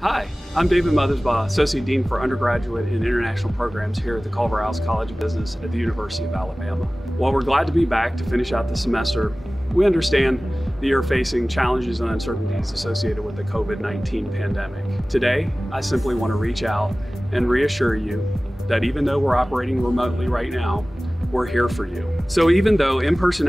Hi, I'm David Mothersbaugh, Associate Dean for Undergraduate and International Programs here at the Culverhouse College of Business at the University of Alabama. While we're glad to be back to finish out the semester, we understand that you're facing challenges and uncertainties associated with the COVID-19 pandemic. Today, I simply want to reach out and reassure you that even though we're operating remotely right now, we're here for you. So even though in-person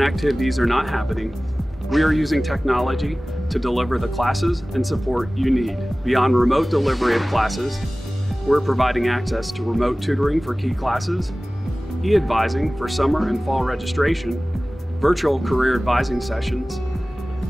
activities are not happening, we are using technology to deliver the classes and support you need. Beyond remote delivery of classes, we're providing access to remote tutoring for key classes, e-advising for summer and fall registration, virtual career advising sessions,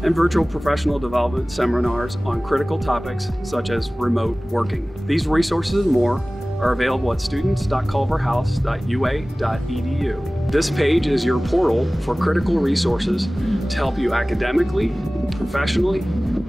and virtual professional development seminars on critical topics such as remote working. These resources and more are available at students.culverhouse.ua.edu. This page is your portal for critical resources to help you academically, professionally,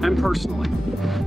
and personally.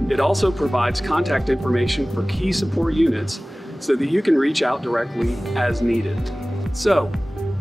It also provides contact information for key support units so that you can reach out directly as needed. So,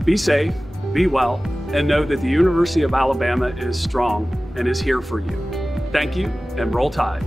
be safe, be well, and know that the University of Alabama is strong and is here for you. Thank you, and roll tide.